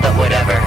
but whatever.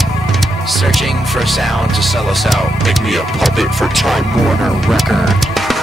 Searching for sound to sell us out. Make me a puppet for Time Warner Record.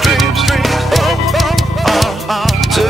Dreams, dreams, oh, oh, oh, oh. To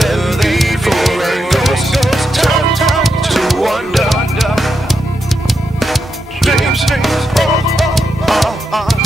live thee goes, time, time to wonder. Dreams, dreams, oh, oh, oh, oh.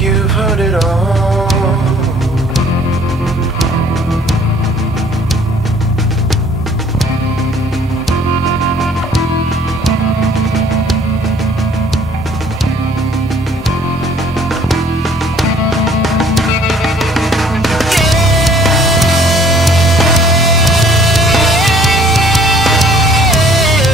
you've heard it all.